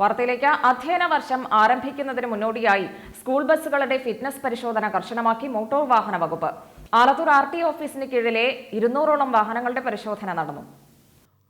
വാർത്തയിലേക്ക് അധ്യയന വർഷം ആരംഭിക്കുന്നതിന് മുന്നോടിയായി സ്കൂൾ ബസ്സുകളുടെ ഫിറ്റ്നസ് പരിശോധന കർശനമാക്കി മോട്ടോർ വാഹന വകുപ്പ്. ആലത്തൂർ ആർ ടി ഓഫീസിന് കീഴിലെ ഇരുന്നൂറോളം വാഹനങ്ങളുടെ പരിശോധന നടന്നു.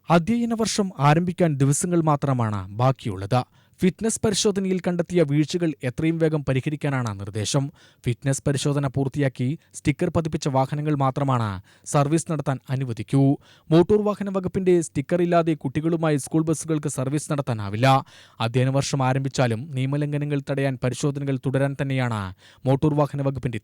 അധ്യയന വർഷം ആരംഭിക്കാൻ ദിവസങ്ങൾ മാത്രമാണ് ബാക്കിയുള്ളത്. ഫിറ്റ്നസ് പരിശോധനയിൽ കണ്ടെത്തിയ വീഴ്ചകൾ എത്രയും വേഗം പരിഹരിക്കാനാണ് നിർദ്ദേശം. ഫിറ്റ്നസ് പരിശോധന പൂർത്തിയാക്കി സ്റ്റിക്കർ പതിപ്പിച്ച വാഹനങ്ങൾ മാത്രമാണ് സർവീസ് നടത്താൻ അനുവദിക്കൂ. മോട്ടോർ വാഹന വകുപ്പിന്റെ സ്റ്റിക്കർ ഇല്ലാതെ കുട്ടികളുമായി സ്കൂൾ ബസ്സുകൾക്ക് സർവീസ് നടത്താനാവില്ല. അധ്യയന വർഷം ആരംഭിച്ചാലും നിയമലംഘനങ്ങൾ തടയാൻ പരിശോധനകൾ തുടരാൻ തന്നെയാണ് മോട്ടോർ വാഹന വകുപ്പിന്റെ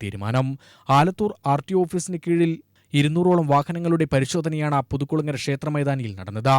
തീരുമാനം. ആലത്തൂർ ആർ ടി ഓഫീസിന് കീഴിൽ ഇരുന്നൂറോളം വാഹനങ്ങളുടെ പരിശോധനയാണ് പുതുക്കുളങ്ങര ക്ഷേത്ര മൈതാനിയിൽ നടന്നത്.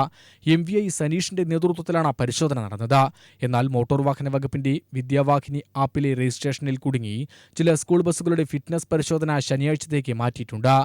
എം വി ഐ സനീഷിന്റെ നേതൃത്വത്തിലാണ് പരിശോധന നടന്നത്. എന്നാൽ മോട്ടോർ വാഹന വകുപ്പിന്റെ വിദ്യാവാഹിനി ആപ്പിലെ രജിസ്ട്രേഷനിൽ കുടുങ്ങി. ചില സ്കൂൾ ബസ്സുകളുടെ ഫിറ്റ്നസ് പരിശോധന ശനിയാഴ്ചത്തേക്ക് മാറ്റിയിട്ടുണ്ട്.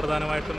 പ്രധാനമായിട്ടും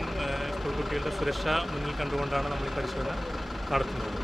കുട്ടികളുടെ സുരക്ഷ മുന്നിൽ കണ്ടുകൊണ്ടാണ് നമ്മൾ ഈ പരിശോധന നടത്തുന്നത്.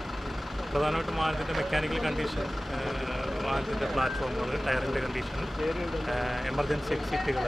പ്രധാനമായിട്ടും വാഹനത്തിന്റെ മെക്കാനിക്കൽ കണ്ടീഷൻ ഏഹ്, വാഹനത്തിന്റെ പ്ലാറ്റ്ഫോമുകൾ ടയറിന്റെ കണ്ടീഷൻ എമർജൻസി എക്സിറ്റുകൾ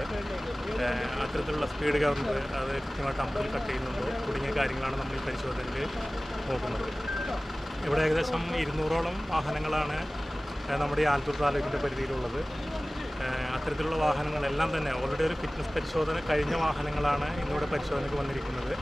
അത്തരത്തിലുള്ള സ്പീഡ് ഗവൺമെന്റ് അത് കൃത്യമായിട്ട് അമ്പതിൽ കട്ട് ചെയ്യുന്നുണ്ടോ തുടങ്ങിയ കാര്യങ്ങളാണ് നമ്മൾ ഈ പരിശോധനയിൽ നോക്കുന്നത്. ഇവിടെ ഏകദേശം ഇരുന്നൂറോളം വാഹനങ്ങളാണ് നമ്മുടെ ഈ ആലത്തൂർ താലൂക്കിന്റെ പരിധിയിലുള്ളത്. അത്തരത്തിലുള്ള വാഹനങ്ങളെല്ലാം തന്നെ ഓൾറെഡി ഒരു ഫിറ്റ്നസ് പരിശോധന കഴിഞ്ഞ വാഹനങ്ങളാണ് ഇന്നിവിടെ പരിശോധനയ്ക്ക് വന്നിരിക്കുന്നത്.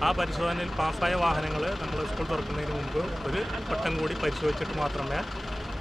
ആ പരിശോധനയിൽ പാസ്സായ വാഹനങ്ങൾ നമ്മൾ സ്കൂൾ തുറക്കുന്നതിന് മുമ്പ് ഒരു വട്ടം കൂടി പരിശോധിച്ചിട്ട് മാത്രമേ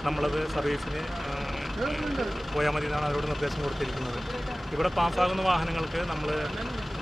നമ്മളത് സർവീസിന് പോയാൽ മതി എന്നാണ് അവരോട് നിർദ്ദേശം കൊടുത്തിരിക്കുന്നത്. ഇവിടെ പാസ്സാകുന്ന വാഹനങ്ങൾക്ക് നമ്മൾ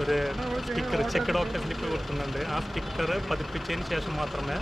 ഒരു സ്റ്റിക്കർ ചെക്ക് ഡോക്ടർ സ്ലിപ്പ് കൊടുക്കുന്നുണ്ട്. ആ സ്റ്റിക്കർ പതിപ്പിച്ചതിന് ശേഷം മാത്രമേ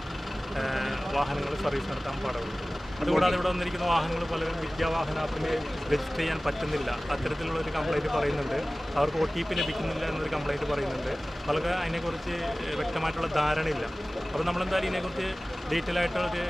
വാഹനങ്ങൾ സർവീസ് നടത്താൻ പാടുള്ളൂ. അതുകൂടാതെ ഇവിടെ വന്നിരിക്കുന്ന വാഹനങ്ങൾ പലരും വിദ്യാവാഹന ആപ്പിന് രജിസ്റ്റർ ചെയ്യാൻ പറ്റുന്നില്ല. അത്തരത്തിലുള്ള ഒരു കംപ്ലൈന്റ് പറയുന്നുണ്ട്. അവർക്ക് ഒ ടി പി ലഭിക്കുന്നില്ല എന്നൊരു കംപ്ലൈന്റ് പറയുന്നുണ്ട്. പലർക്ക് അതിനെക്കുറിച്ച് വ്യക്തമായിട്ടുള്ള ധാരണയില്ല. അപ്പോൾ നമ്മളെന്തായാലും ഇതിനെക്കുറിച്ച് ഡീറ്റെയിൽ ആയിട്ടുള്ളൊരു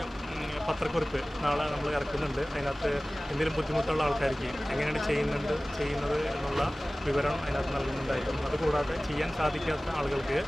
പത്രക്കുറിപ്പ് നാളെ നമ്മൾ ഇറക്കുന്നുണ്ട്. അതിനകത്ത് എന്തെങ്കിലും ബുദ്ധിമുട്ടുള്ള ആൾക്കാർക്ക് എങ്ങനെയാണ് ചെയ്യുന്നുണ്ട് ചെയ്യുന്നത് എന്നുള്ള വിവരം അതിനകത്ത് നൽകുന്നുണ്ടായിരിക്കും. അതുകൂടാതെ ചെയ്യാൻ സാധിക്കാത്ത ആളുകൾക്ക്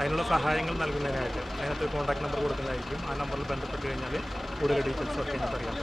അതിനുള്ള സഹായങ്ങൾ നൽകുന്നതിനായിട്ട് അതിനകത്ത് കോൺടാക്ട് നമ്പർ കൊടുക്കുന്നതായിരിക്കും. ആ നമ്പറിൽ ബന്ധപ്പെട്ട് കഴിഞ്ഞാൽ കൂടുതൽ ഡീറ്റെയിൽസ് ഒക്കെ അതിനകത്ത് അറിയാം.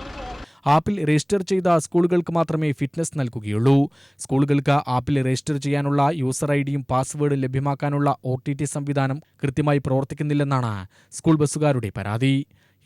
ആപ്പിൽ രജിസ്റ്റർ ചെയ്ത സ്കൂളുകൾക്ക് മാത്രമേ ഫിറ്റ്നസ് നൽകുകയുള്ളൂ. സ്കൂളുകൾക്ക് ആപ്പിൽ രജിസ്റ്റർ ചെയ്യാനുള്ള യൂസർ ഐ ഡിയും പാസ്വേഡും ലഭ്യമാക്കാനുള്ള ഒ ടി ടി സംവിധാനം കൃത്യമായി പ്രവർത്തിക്കുന്നില്ലെന്നാണ് സ്കൂൾ ബസ്സുകാരുടെ പരാതി.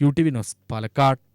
U T V news Palakkad.